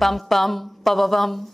빰빰 빠바밤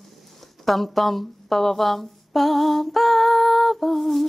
빰빰 빠바밤 빰빠밤.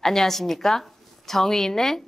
안녕하십니까? 정의인의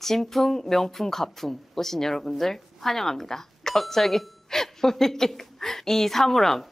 진품 명품 가품 오신 여러분들 환영합니다. 갑자기 분위기가 이 사물함.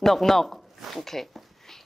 넉넉. 오케이.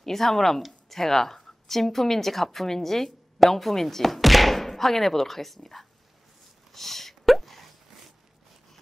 이 사물함 제가 진품인지 가품인지 명품인지 확인해 보도록 하겠습니다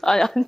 아니, 아니,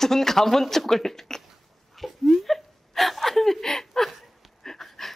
눈 감은 쪽을 이렇게.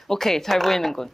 오케이, 잘 보이는군.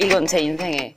이건 제 인생의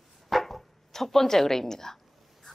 첫 번째 의뢰입니다.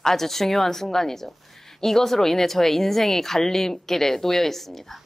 아주 중요한 순간이죠. 이것으로 인해 저의 인생이 갈림길에 놓여 있습니다.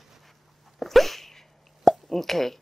오케이.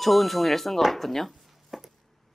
좋은 종이를 쓴 것 같군요.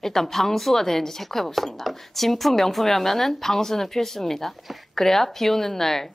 일단 방수가 되는지 체크해 봅시다. 진품 명품이라면 방수는 필수입니다. 그래야 비 오는 날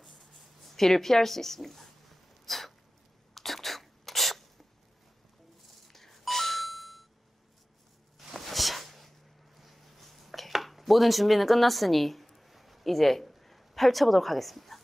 비를 피할 수 있습니다. 툭, 툭. 오케이. 모든 준비는 끝났으니 이제 펼쳐보도록 하겠습니다.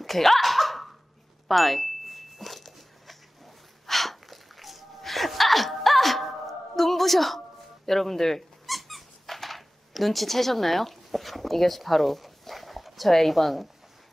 오케이. 아! Bye. 눈부셔. 여러분들 눈치 채셨나요? 이것이 바로 저의 이번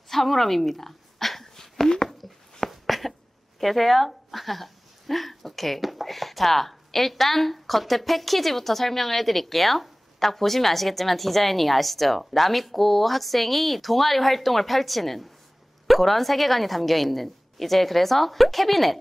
사물함입니다. 계세요? 오케이. 자, 일단 겉에 패키지부터 설명을 해드릴게요. 딱 보시면 아시겠지만 디자인이 아시죠? 남있고 학생이 동아리 활동을 펼치는 그런 세계관이 담겨 있는 이제 그래서 캐비넷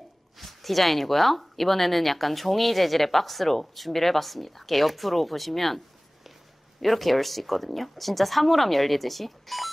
디자인이고요. 이번에는 약간 종이 재질의 박스로 준비를 해봤습니다. 이렇게 옆으로 보시면 이렇게 열 수 있거든요. 진짜 사물함 열리듯이.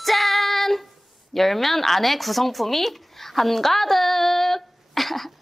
짠! 열면 안에 구성품이 한가득!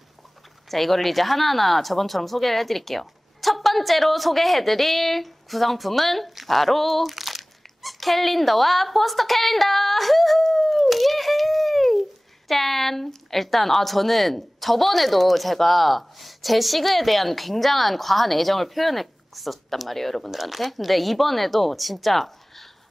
자, 이거를 이제 하나하나 저번처럼 소개를 해드릴게요. 첫 번째로 소개해드릴 구성품은 바로 캘린더와 포스터 캘린더! 후후! 짠! 일단, 아, 저는 저번에도 제가 제 시그에 대한 굉장한 과한 애정을 표현했 었단 말이에요, 여러분들한테. 근데 이번에도 진짜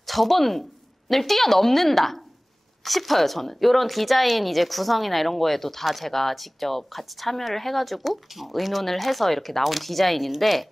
저번을 뛰어넘는다 싶어요, 저는. 이런 디자인 이제 구성이나 이런 거에도 다 제가 직접 같이 참여를 해가지고 어, 의논을 해서 이렇게 나온 디자인인데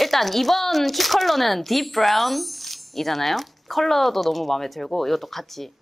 일단 이번 키 컬러는 deep brown이잖아요. 컬러도 너무 마음에 들고 이것도 같이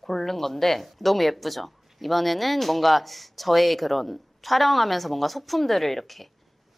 고른 건데 너무 예쁘죠? 이번에는 뭔가 저의 그런 촬영하면서 뭔가 소품들을 이렇게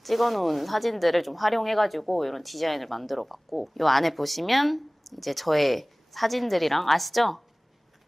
찍어놓은 사진들을 좀 활용해가지고 이런 디자인을 만들어 봤고 이 안에 보시면 이제 저의 사진들이랑 아시죠?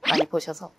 많이 보셔서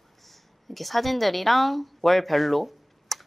이렇게 사진들이랑 월별로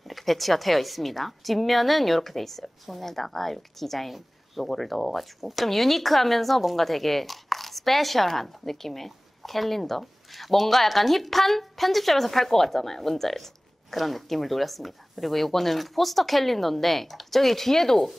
이렇게 배치가 되어 있습니다. 뒷면은 이렇게 돼 있어요. 손에다가 이렇게 디자인 로고를 넣어가지고 좀 unique하면서 뭔가 되게 special한 느낌의 캘린더 뭔가 약간 hip한 편집샵에서 팔 것 같잖아요. 뭔지 알죠? 그런 느낌을 노렸습니다. 그리고 이거는 포스터 캘린더인데 저기 뒤에도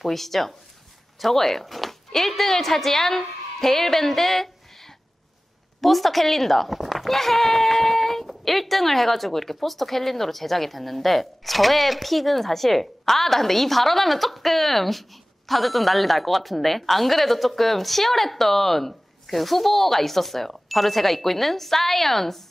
보이시죠? 저거예요. 1등을 차지한 데일밴드 포스터 캘린더. 예헤! 1등을 해가지고 이렇게 포스터 캘린더로 제작이 됐는데 저의 pick은 사실 아 나 근데 이 발언하면 조금 다들 좀 난리 날 것 같은데 안 그래도 조금 치열했던 그 후보가 있었어요. 바로 제가 입고 있는 science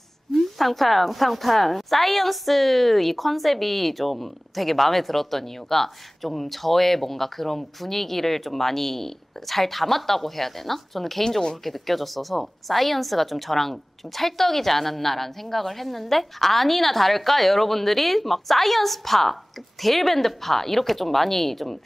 팡팡 팡팡 science 이 컨셉이 좀 되게 마음에 들었던 이유가 좀 저의 뭔가 그런 분위기를 좀 많이 잘 담았다고 해야 되나? 저는 개인적으로 그렇게 느껴졌어서 science가 좀 저랑 좀 찰떡이지 않았나라는 생각을 했는데 아니나 다를까 여러분들이 막 science 파, 데일밴드 파 이렇게 좀 많이 좀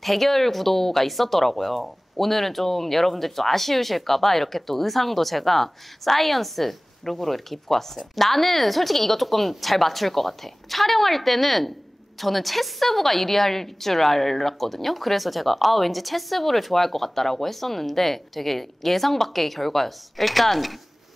대결 구도가 있었더라고요. 오늘은 좀 여러분들이 좀 아쉬우실까봐 이렇게 또 의상도 제가 science look으로 이렇게 입고 왔어요. 나는 솔직히 이거 조금 잘 맞출 것 같아. 촬영할 때는 저는 체스부가 1위 할 줄 알았거든요. 그래서 제가 아 왠지 체스부를 좋아할 것 같다라고 했었는데 되게 예상 밖의 결과였어. 일단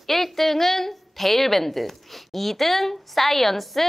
1등은 데일밴드, 2등 science,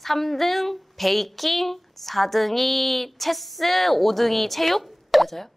3등 베이킹, 4등이 체스, 5등이 체육? 맞아요?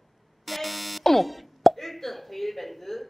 어머! 1등 데일밴드,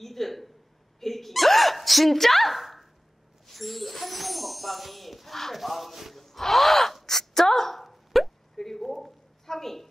2등 베이킹. 진짜? 그 한국 먹방이 팬들의 마음을 울렸어요. 진짜? 그리고 3위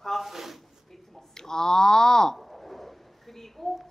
과학부 리트머스. 아, 그리고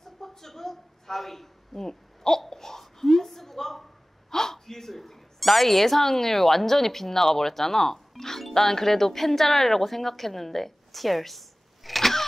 음, 어? 체스부가 뒤에서 1등이었어. 나의 예상을 완전히 빗나가 버렸잖아. 나는 그래도 팬잘알이라고 생각했는데 tears.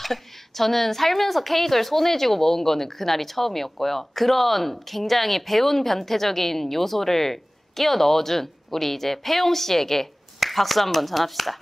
저는 살면서 케이크를 손에 쥐고 먹은 거는 그날이 처음이었고요. 그런 굉장히 배운 변태적인 요소를 끼워 넣어준 우리 이제 패용 씨에게 박수 한번 전합시다.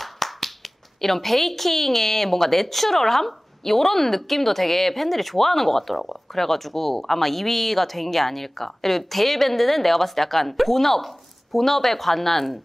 이런 베이킹의 뭔가 내추럴함? 이런 느낌도 되게 팬들이 좋아하는 것 같더라고요. 그래가지고 아마 2위가 된 게 아닐까. 그리고 데일 밴드는 내가 봤을 때 약간 본업, 본업에 관한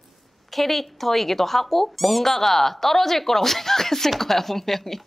캐릭터이기도 하고 뭔가가 떨어질 거라고 생각했을 거야, 분명히.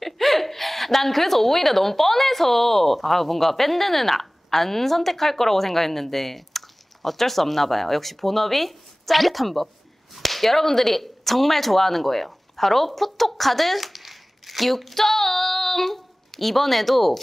난 그래서 오히려 너무 뻔해서 아 뭔가 밴드는 아- 안 선택할 거라고 생각했는데 어쩔 수 없나 봐요. 역시 본업이 짜릿한 법. 여러분들이 정말 좋아하는 거예요. 바로 포토카드 6점! 이번에도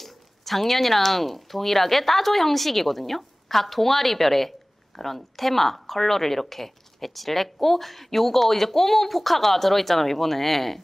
작년이랑 동일하게 따조 형식이거든요. 각 동아리별의 그런 테마, 컬러를 이렇게 배치를 했고 요거 이제 꼬모 포카가 들어있잖아요, 이번에.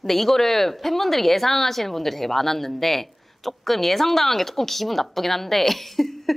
근데 이거를 팬분들이 예상하시는 분들이 되게 많았는데 조금 예상당한 게 조금 기분 나쁘긴 한데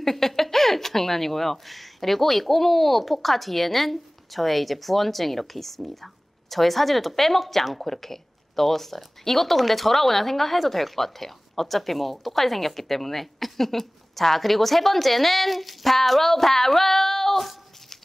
장난이고요. 그리고 이 꼬모 포카 뒤에는 저의 이제 부원증 이렇게 있습니다. 저의 사진을 또 빼먹지 않고 이렇게 넣었어요. 이것도 근데 저라고 그냥 생각해도 될 것 같아요. 어차피 뭐 똑같이 생겼기 때문에. 자, 그리고 세 번째는 바로 바로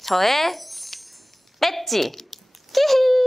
저의 배지. 키히.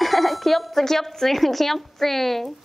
귀엽지, 귀엽지, 귀엽지.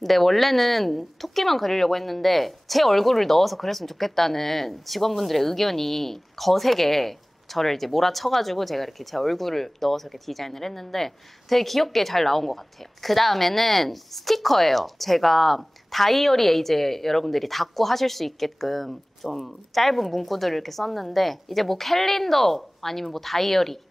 근데 원래는 토끼만 그리려고 했는데 제 얼굴을 넣어서 그랬으면 좋겠다는 직원분들의 의견이 거세게 저를 이제 몰아쳐가지고 제가 이렇게 제 얼굴을 넣어서 이렇게 디자인을 했는데 되게 귀엽게 잘 나온 것 같아요. 그 다음에는 스티커예요. 제가 다이어리에 이제 여러분들이 닫고 하실 수 있게끔 좀 짧은 문구들을 이렇게 썼는데 이제 뭐 캘린더 아니면 뭐 다이어리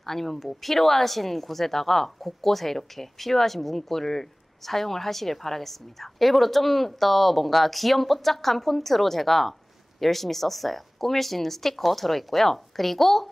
아니면 뭐 필요하신 곳에다가 곳곳에 이렇게 필요하신 문구를 사용을 하시길 바라겠습니다. 일부러 좀 더 뭔가 귀염뽀짝한 폰트로 제가 열심히 썼어요. 꾸밀 수 있는 스티커 들어있고요. 그리고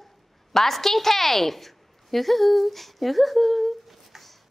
마스킹 테이프! 유후후, 유후후.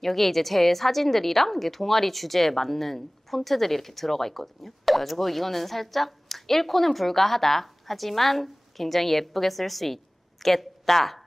여기에 이제 제 사진들이랑 이게 동아리 주제에 맞는 폰트들이 이렇게 들어가 있거든요. 그래가지고 이거는 살짝 1코는 불가하다. 하지만 굉장히 예쁘게 쓸 수 있겠다.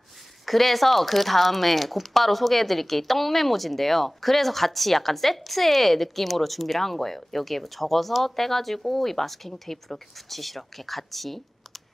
그래서 그 다음에 곧바로 소개해드릴 게이 떡메모지인데요. 그래서 같이 약간 세트의 느낌으로 준비를 한 거예요. 여기에 뭐 적어서 떼가지고 이 마스킹 테이프로 이렇게 붙이시러 이렇게 같이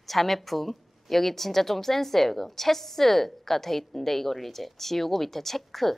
자매품. 여기 진짜 좀 센스예요. 이거 체스가 돼 있는데 이거를 이제 지우고 밑에 체크로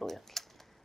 이렇게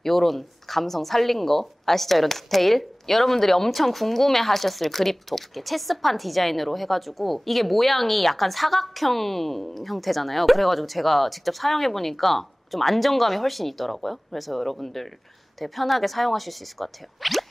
요런 감성 살린 거 아시죠? 이런 디테일. 여러분들이 엄청 궁금해 하셨을 그립톡 체스판 디자인으로 해가지고 이게 모양이 약간 사각형 형태잖아요. 그래가지고 제가 직접 사용해 보니까 좀 안정감이 훨씬 있더라고요. 그래서 여러분들 되게 편하게 사용하실 수 있을 것 같아요.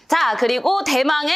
자 그리고 대망의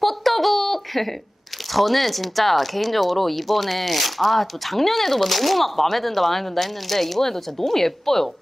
포토북. 저는 진짜 개인적으로 이번에 아 또 작년에도 막 너무 막 마음에 든다 마음에 든다 했는데 이번에도 진짜 너무 예뻐요.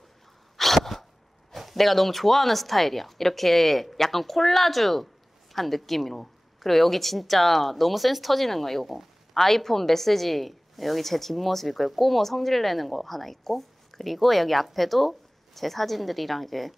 내가 너무 좋아하는 스타일이야. 이렇게 약간 콜라주 한 느낌으로. 그리고 여기 진짜 너무 센스 터지는 거야, 이거. 아이폰 메시지 여기 제 뒷모습 있고요. 꼬모 성질 내는 거 하나 있고. 그리고 여기 앞에도 제 사진들이랑 이제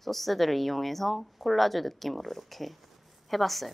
소스들을 이용해서 콜라주 느낌으로 이렇게 해봤어요.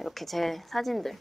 이렇게 제 사진들.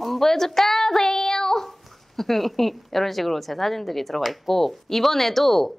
안 보여줄까 세요? 이런 식으로 제 사진들이 들어가 있고 이번에도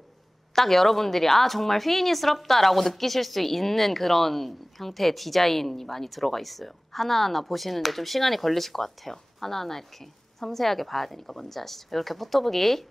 딱 여러분들이 아 정말 휘인이스럽다라고 느끼실 수 있는 그런 형태의 디자인이 많이 들어가 있어요. 하나하나 보시는데 좀 시간이 걸리실 것 같아요. 하나하나 이렇게 섬세하게 봐야 되니까 뭔지 아시죠? 이렇게 포토북이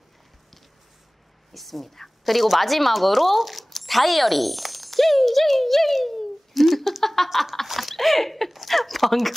있습니다. 그리고 마지막으로 다이어리. 예예예. 방금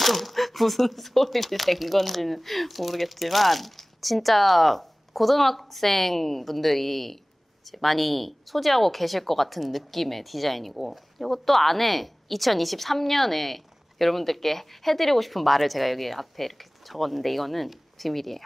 무슨 소리를 낸 건지는 모르겠지만 진짜 고등학생 분들이 많이 소지하고 계실 것 같은 느낌의 디자인이고 이것도 안에 2023년에 여러분들께 해드리고 싶은 말을 제가 여기 앞에 이렇게 적었는데 이거는 비밀이에요.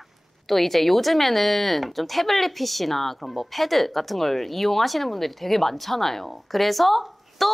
또 이제 요즘에는 좀 태블릿 PC나 그런 뭐 패드 같은 걸 이용하시는 분들이 되게 많잖아요. 그래서 또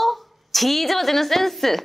뒤집어지는 센스!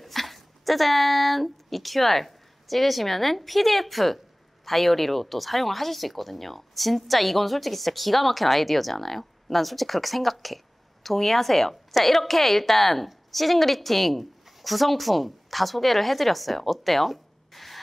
짜잔! 이 QR 찍으시면은 PDF 다이어리로 또 사용을 하실 수 있거든요. 진짜 이건 솔직히 진짜 기가 막힌 아이디어지 않아요? 난 솔직히 그렇게 생각해. 동의하세요. 자, 이렇게 일단 시즌 그리팅 구성품 다 소개를 해드렸어요. 어때요?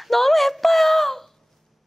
너무 예뻐요.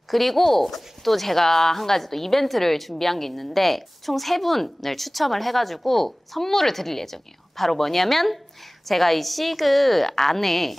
그리고 또 제가 한 가지 또 이벤트를 준비한 게 있는데 총 세 분을 추첨을 해가지고 선물을 드릴 예정이에요. 바로 뭐냐면 제가 이 시그 안에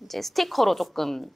이제 스티커로 조금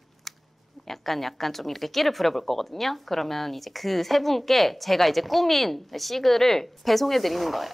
약간 약간 좀 이렇게 끼를 부려볼 거거든요. 그러면 이제 그 세 분께 제가 이제 꾸민 시그를 배송해 드리는 거예요.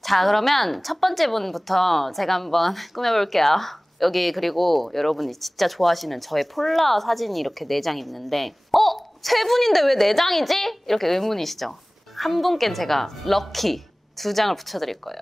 자, 그러면 첫 번째 분부터 제가 한번 꾸며볼게요. 여기 그리고 여러분이 진짜 좋아하시는 저의 폴라 사진이 이렇게 네 장 있는데 어? 세 분인데 왜 네 장이지? 이렇게 의문이시죠? 한 분께는 제가 럭키 두 장을 붙여드릴 거예요.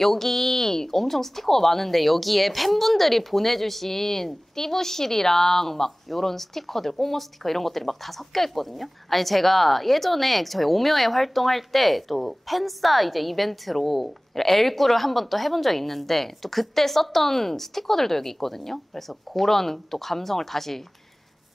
여기 엄청 스티커가 많은데 여기에 팬분들이 보내주신 띠부실이랑 막 이런 스티커들, 꼬모 스티커 이런 것들이 막 다 섞여 있거든요. 아니 제가 예전에 저희 오묘에 활동할 때 또 팬싸 이제 이벤트로 L구를 한번 또 해본 적이 있는데 또 그때 썼던 스티커들도 여기 있거든요. 그래서 그런 또 감성을 다시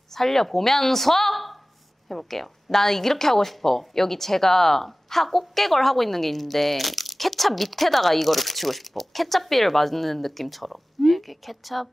살려보면서 해볼게요. 나 이렇게 하고 싶어. 여기 제가 하 꽃게걸 하고 있는 게 있는데 케찹 밑에다가 이거를 붙이고 싶어. 케찹비를 맞는 느낌처럼. 이렇게 케찹,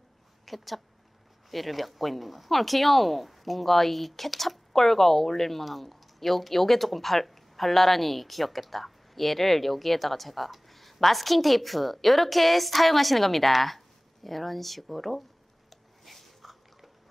케찹비를 맺고 있는 거야. 헐, 귀여워. 뭔가 이 케찹걸과 어울릴 만한 거. 요, 요게 조금 발, 발랄하니 귀엽겠다. 얘를 여기에다가 제가 마스킹 테이프 이렇게 사용하시는 겁니다. 이런 식으로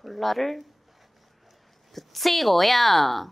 콜라를 붙이고요.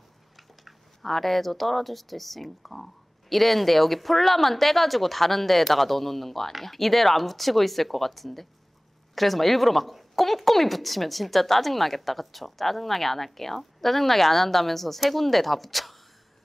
아래에도 떨어질 수도 있으니까. 이랬는데 여기 폴라만 떼가지고 다른 데에다가 넣어놓는 거 아니야? 이대로 안 붙이고 있을 것 같은데. 그래서 막 일부러 막 꼼꼼히 붙이면 진짜 짜증나겠다, 그쵸? 짜증나게 안 할게요. 짜증나게 안 한다면서 세 군데 다 붙여.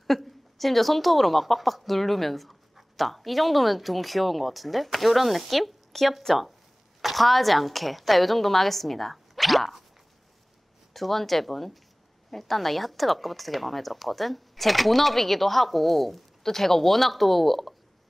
심지어 손톱으로 막 빡빡 누르면서. 딱. 이 정도면 너무 귀여운 것 같은데? 이런 느낌? 귀엽죠? 과하지 않게. 딱 이 정도만 하겠습니다. 자, 두 번째 분. 일단 나 이 하트가 아까부터 되게 마음에 들었거든. 제 본업이기도 하고 또 제가 워낙 또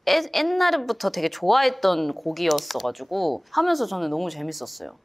애- 옛날부터 되게 좋아했던 곡이었어가지고 하면서 저는 너무 재밌었어요.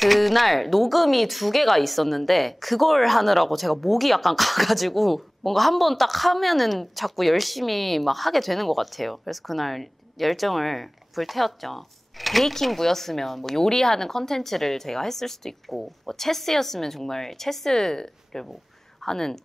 그날 녹음이 두 개가 있었는데 그걸 하느라고 제가 목이 약간 가가지고 뭔가 한 번 딱 하면은 자꾸 열심히 막 하게 되는 것 같아요. 그래서 그날 열정을 불태웠죠. baking부였으면 뭐 요리하는 컨텐츠를 제가 했을 수도 있고 뭐 체스였으면 정말 체스를 뭐 하는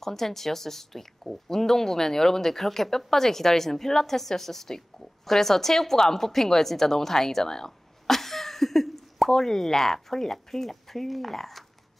컨텐츠였을 수도 있고 운동부면 여러분들 그렇게 뼈 빠지게 기다리시는 필라테스였을 수도 있고. 그래서 체육부가 안 뽑힌 거에 진짜 너무 다행이잖아요. 폴라 폴라 폴라 폴라.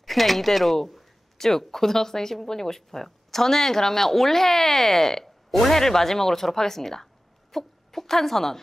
그냥 이대로 쭉 고등학생 신분이고 싶어요. 저는 그러면 올해 올해를 마지막으로 졸업하겠습니다. 폭, 폭탄 선언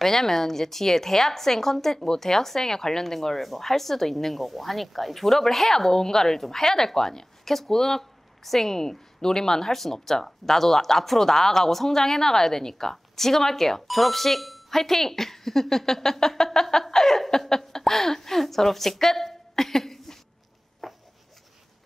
왜냐면 이제 뒤에 대학생 컨텐 뭐 대학생에 관련된 걸 뭐 할 수도 있는 거고 하니까 졸업을 해야 뭔가를 좀 해야 될 거 아니야. 계속 고등학생 놀이만 할 순 없잖아. 나도 나- 앞으로 나아가고 성장해 나가야 되니까. 지금 할게요. 졸업식 화이팅! 졸업식 끝!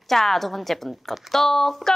자, 두 번째 분 것도 끝!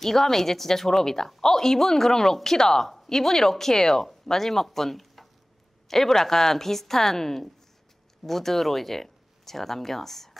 이거 하면 이제 진짜 졸업이다. 어, 이분 그럼 럭키다. 이분이 럭키예요. 마지막 분. 일부러 약간 비슷한 무드로 이제 제가 남겨놨어요.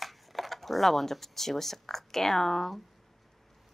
콜라 먼저 붙이고 시작할게요.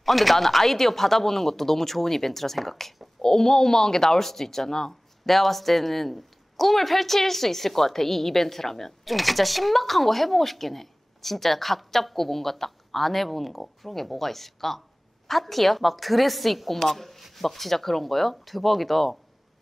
아, 근데 나는 아이디어 받아보는 것도 너무 좋은 이벤트라 생각해. 어마어마한 게 나올 수도 있잖아. 내가 봤을 때는 꿈을 펼칠 수 있을 것 같아, 이 이벤트라면. 좀 진짜 신박한 거 해보고 싶긴 해. 진짜 각 잡고 뭔가 딱 안 해보는 거. 그런 게 뭐가 있을까? 파티요? 막 드레스 입고 막, 막 진짜 그런 거요? 대박이다.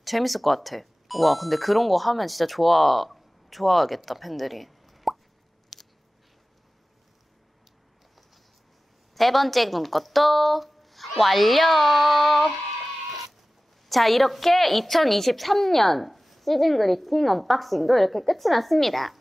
재밌을 것 같아. 와, 근데 그런 거 하면 진짜 좋아, 좋아하겠다, 팬들이. 세 번째 군 것도 완료! 자, 이렇게 2023년 시즌 그리팅 언박싱도 이렇게 끝이 났습니다.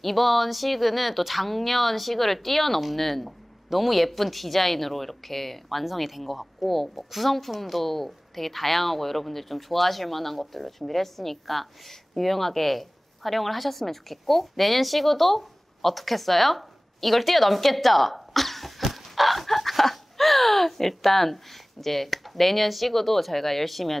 이번 시그는 또 작년 시그를 뛰어넘는 너무 예쁜 디자인으로 이렇게 완성이 된 것 같고 뭐 구성품도 되게 다양하고 여러분들 좀 좋아하실 만한 것들로 준비를 했으니까 유용하게 활용을 하셨으면 좋겠고 내년 시그도 어떻게 했어요? 이걸 뛰어넘겠죠? 일단 이제 내년 시그도 저희가 열심히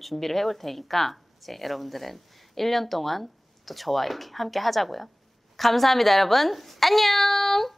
준비를 해볼 테니까 이제 여러분들은 1년 동안 또 저와 이렇게 함께 하자고요. 감사합니다, 여러분. 안녕!